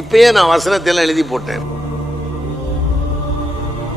இப்பயே நான் வசனத்தையெல்லாம் எழுதி போட்டேன்.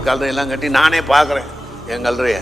கல்லறையெல்லாம் கட்டி நானே பார்க்குறேன் என் கல்லறையை.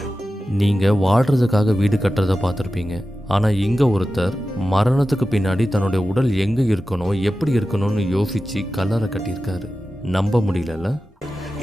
நீங்கள் வாழ்கிறதுக்காக வீடு கட்டுறதை பார்த்துருப்பீங்க. ஆனால் இங்கே ஒருத்தர் மரணத்துக்கு பின்னாடி தன்னுடைய உடல் எங்கே இருக்கணும் எப்படி இருக்கணும்னு யோசித்து கல்லறை கட்டியிருக்காரு. நம்ப முடியலல்ல?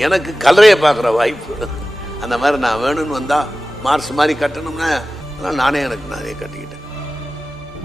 எனக்கு கல்லறையை பார்க்குற வாய்ப்பு அந்த மாதிரி நான் வேணும்னு வந்தால் மார்ஸ் மாதிரி கட்டணும்னா நானே எனக்கு நானே கட்டிக்கிட்டேன்.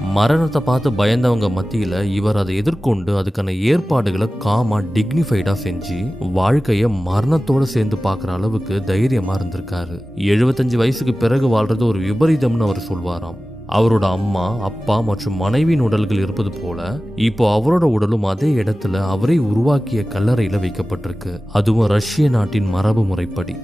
மரணத்தை பார்த்து பயந்தவங்க மத்தியில் இவர் அதை எதிர்கொண்டு அதுக்கான ஏற்பாடுகளை காமாக டிக்னிஃபைடாக செஞ்சு வாழ்க்கையை மரணத்தோடு சேர்ந்து பார்க்குற அளவுக்கு தைரியமாக இருந்திருக்காரு. எழுபத்தஞ்சு வயசுக்கு பிறகு வாழ்றது ஒரு விபரீதம்னு அவர் சொல்வாராம். அவரோட அம்மா அப்பா மற்றும் மனைவியின் உடல்கள் இருப்பது போல இப்போ அவரோட உடலும் அதே இடத்துல அவரே உருவாக்கிய கல்லறையில் வைக்கப்பட்டிருக்கு. அதுவும் ரஷ்ய நாட்டின் மரபு முறைப்படி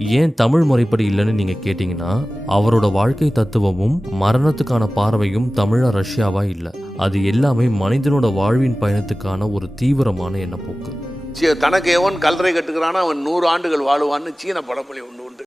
ஏன் தமிழ் முறைப்படி இல்லைன்னு நீங்க கேட்டீங்கன்னா அவரோட வாழ்க்கை தத்துவமும் மரணத்துக்கான பார்வையும் தமிழா ரஷ்யாவா இல்லை. அது எல்லாமே மனிதனோட வாழ்வின் பயணத்துக்கான ஒரு தீவிரமான எண்ணப்போக்கு. தனக்கு எவன் கல்லறை கட்டுக்கிறானா அவன் நூறு ஆண்டுகள் வாழுவான்னு சீன படப்பொழி ஒன்று உண்டு.